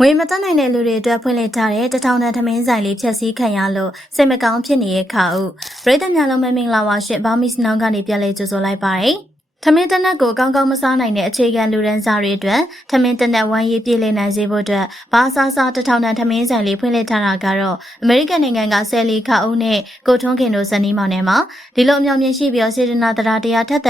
ငွေမတက်နိုင်တဲ့လူတွေအတွက်ဖွင့်လှစ်ထားတဲ့တထောင်တန်ထမင်းဆိုင်လေးဖြည့်ဆည်းခံရလို့စိတ်မကောင်းဖြစ်နေတဲ့ခါဦးပရိသတ်များလုံးမမင်္ဂလာပါရှင်ဘာမီစနောင်းကနေပြန်လည်ကြိုဆိုလိုက်ပါတယ် ထမင်းတနက်ကိုကောင်းကောင်းမစားနိုင်တဲ့အခြေခံလူရန်စားတွေအတွက်ထမင်းတနက်ဝမ်းရည်ပြည်လည်နိုင်စေဖို့အတွက်ဘာစားစားတထောင်တန်ထမင်းဆိုင်လေးဖွင့်လှစ်ထားတာကတော့အမေရိကန်နိုင်ငံကဆယ်လီခါဦးနဲ့ကိုထွန်းခင်တို့ဇနီးမောင်နဲ့မှာဒီလိုအမြောင်မြင်ရှိပြီးစေတနာတရားတရားထက်သ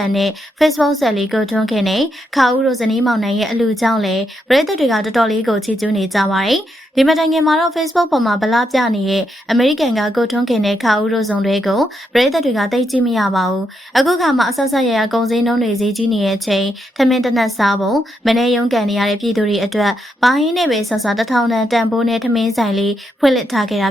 န်တဲ့ Facebook ဆယ်လီကိုထွန်းခင်နဲ့ခါဦးတို့ဇနီးမောင်နှံရဲ့အလူကြောင့်လည်းပရိသတ်တွေကတော်တော်လေးကိုချီးကျူးနေကြပါတယ်ဒီမတိုင်ခင်မှာတော့ Facebook ပေါ်မှာဗလာပြနေတဲ့အမေရိကန်ကကိုထွန်းခင်နဲ့ခါဦးတို့စုံတွေကိုပရိသတ်တွေကသိကြည့်မရပါဘူးအခုခါမှာအဆက်ဆက်ရရကုန်စည်နှုန်းတွေဈေးကြီးနေတဲ့အချိန်ထမင်းတစ်နက်စားဖို့မနေ့ရုံးကန်နေရတဲ့ပြည်သူတွေအတွက်ဘာဟင်းနဲ့ပဲဆဆတထောင်တန်တန်ဖိုးနဲ့ထမင်းဆိုင်လေးဖွင့်လှစ်ထားခဲ့တာ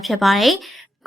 ဖြစ်ပါတယ်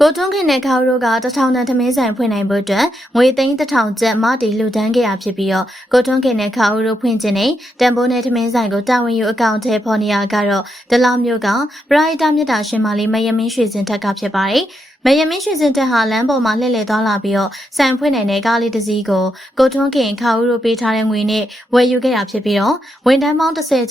ကိုထွန်းခင်နဲ့ခေါတို့ကတထောင်တန်သမင်းဆိုင်ဖွင့်နိုင်ဖို့အတွက်ငွေသိန်းတစ်ထောင်ကျပ်မတီလူတန်းခဲ့ရဖြစ်ပြီးတော့ကိုထွန်းခင်နဲ့ခေါတို့ဖွင့်ခြင်းနဲ့တန်ဖိုးနဲ့သမင်းဆိုင်ကိုတာဝန်ယူအကောင့်ထဲပေါ်နေရကတော့ဒလာမျိုးကပရိုက်တာမြတ်တာရှင်မလေးမယမင်းရွှေစင်ထက်ကဖြစ်ပါတယ် မယမင်းရွှေစင်တက်ဟာလမ်းပေါ်မှာလှည့်လည်သွားလာပြီးတော့ဆိုင်ဖွင့်နိုင်တဲ့ကားလေးတစ်စီးကိုကိုထွန်းခင်ခါဦးတို့ပေးထားတဲ့ငွေနဲ့ဝယ်ယူခဲ့တာဖြစ်ပြီးတော့ဝန်ထမ်းပေါင်း30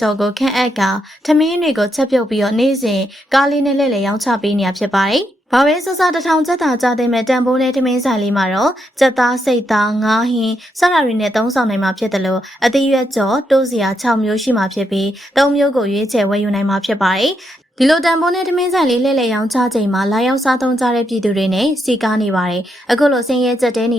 ကျော်ကိုခန့်အပ်ကထမင်းတွေကိုချက်ပြုတ်ပြီးတော့နေ့စဉ်ကားလေးနဲ့လှည့်လည်ရောင်းချပေးနေရဖြစ်ပါတယ်ဘာပဲစစတထောင်ချက်တာကြတဲ့မဲ့တန်ဖိုးနဲ့ထမင်းဆိုင်လေးမှာတော့ကြက်သားစိတ်သားငါးဟင်းစတာတွေနဲ့သုံးဆောင်နိုင်မှာဖြစ်တယ်လို့အသီးရွက်ကြော်တိုးစရာ6မျိုးရှိမှာဖြစ်ပြီး၃မျိုးကိုရွေးချယ်ဝယ်ယူနိုင်မှာဖြစ်ပါတယ် ဒီလိုတန်ဖိုးနဲ့ထမင်းဆိုင်လေးလှည့်လည်ရောင်းချချိန်မှာလာရောက်စားသုံးကြတဲ့ပြည်သူတွေနဲ့စီကားနေပါတယ်။အခုလိုဆင်းရဲကြက်တဲနေ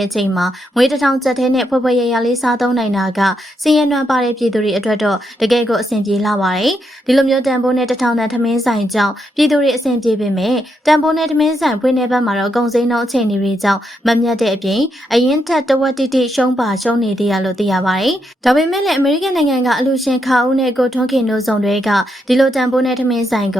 တဲ့ချိန်မှာငွေတစ်ထောင်ကြက်တဲနဲ့ဖွယ်ဖွယ်ရရလေးစားသုံးနိုင်တာကဆင်းရဲနွမ်းပါတဲ့ပြည်သူတွေအတွက်တော့တကယ်ကိုအဆင်ပြေလာပါတယ်။ဒီလိုမျိုးတန်ဖိုးနဲ့တစ်ထောင်တန်ထမင်းဆိုင်ကြောင့်ပြည်သူတွေအဆင်ပြေပေမဲ့တန်ဖိုးနဲ့ထမင်းဆိုင်ဖွင့်နေဘက်မှာတော့အကုန်စိမ်းနှုန်းအချိန်တွေကြောင့်မမြတ်တဲ့အပြင်အရင်ထက်တဝက်တိတိရှုံးပါရှုံးနေသေးရလို့သိရပါတယ်။ဒါပေမဲ့လည်းအမေရိကန်နိုင်ငံကအလူရှင်ခါဦးနဲ့ကိုထွန်းခင်တို့စုံတွေကဒီလိုတန်ဖိုးနဲ့ထမင်းဆိုင်ကို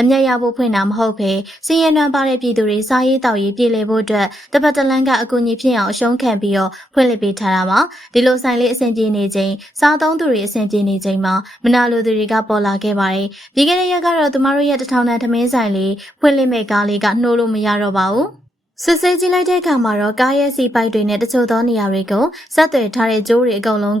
အမျက်ရဖို့ဖွင့်တာမဟုတ်ဘဲစည်ရနွမ်းပါတဲ့ပြည်သူတွေစားရေးတောက်ရေးပြည်လေဖို့အတွက်တပတ်တလန်းကအကူအညီဖြစ်အောင်အရှုံးခံပြီးတော့ဖွင့်လှစ်ပေးထားတာပါဒီလိုဆိုင်လေးအဆင်ပြေနေချိန်စားသုံးသူတွေအဆင်ပြေနေချိန်မှာမနာလိုသူတွေကပေါ်လာခဲ့ပါတယ်ပြီးခဲ့တဲ့ရက်ကတော့သူမတို့ရဲ့တထောင်တန်ထမင်းဆိုင်လေးဖွင့်လှစ်မဲ့ကားလေးကနှိုးလို့မရတော့ပါဘူး စစ်ဆေးကြည့်လိုက်တဲ့အခါမှာတော့ကားရဲ့စီပိုက်တွေနဲ့တချို့သောနေရာတွေကိုဆက်သွယ်ထားတဲ့ကြိုးတွေအကုန်လုံး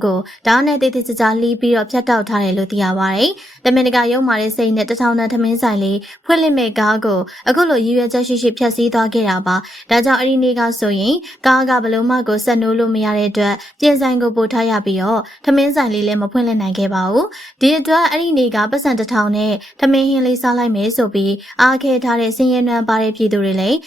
ကိုဓာတ်နဲ့တိတိကျကျလှီးပြီးတော့ဖြတ်တောက်ထားတယ်လို့သိရပါတယ်။တမင်တကာရုံမာတဲ့စိတ်နဲ့တထောင်တန်ထမင်းဆိုင်လေးဖွင့်လှစ်မဲ့ကားကိုအခုလိုရည်ရွယ်ချက်ရှိရှိဖြတ်စည်းသွားခဲ့တာပါ။ဒါကြောင့်အဲ့ဒီနေ့ကဆိုရင်ကားကဘလုံးမကိုဆက်နိုးလို့မရတဲ့အတွက်ပြင်ဆိုင်ကိုပို့ထားရပြီးတော့ထမင်းဆိုင်လေးလည်းမဖွင့်လှစ်နိုင်ခဲ့ပါဘူး။ဒီအတွက်အဲ့ဒီနေ့ကပတ်စံတစ်ထောင်နဲ့ထမင်းဟင်းလေးစားလိုက်မယ်ဆိုပြီးအားခဲထားတဲ့စင်ရဲနွမ်းပါတဲ့ပြည်သူတွေလည်း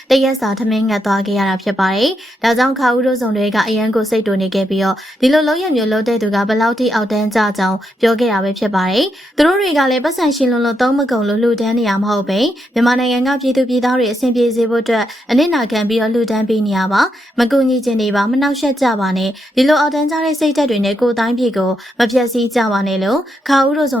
တရက်စာထမင်းငတ်သွားခဲ့ရတာဖြစ်ပါတယ်။ဒါကြောင့်ခါဦးတို့စုံတွေကအရန်ကိုစိတ်တူနေခဲ့ပြီးတော့ဒီလိုလုံးရမျိုးလုံးတဲ့သူကဘလောက်ထိအောက်တန်းကြကြောင်းပြောခဲ့တာပဲဖြစ်ပါတယ်။သူတို့တွေကလည်းပတ်စံရှင်လုံးလုံးသုံးမကုန်လို့လှူဒန်းနေရမဟုတ်ပဲမြန်မာနိုင်ငံကပြည်သူပြည်သားတွေအဆင်ပြေစေဖို့အတွက်အနစ်နာခံပြီးတော့လှူဒန်းပေးနေရပါ။မကူညီခြင်းတွေပါမနှောက်ယှက်ကြပါနဲ့။ဒီလိုအောက်တန်းကြတဲ့စိတ်သက်တွေနဲ့ကိုယ်တိုင်းပြည်ကိုမပြတ်စည်းကြပါနဲ့လို့ခါဦးတို့စုံ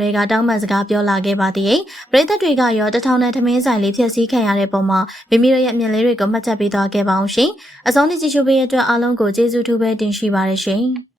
တွေကတောင်းပန်စကားပြောလာခဲ့ပါသေးတယ်။ပရိသတ်တွေကရောတထောင်နဲ့ထမင်းဆိုင်လေးဖြည့်ဆည်းခံရတဲ့ပုံမှာမိမိတို့ရဲ့အမြင်လေးတွေကိုမှတ်ချက်ပေးသွားခဲ့ပါအောင်ရှင်။အဆုံးထိကြည့်ရှုပေးတဲ့အတွက်အားလုံးကိုကျေးဇူးထူးပဲတင်ရှိပါတယ်ရှင်။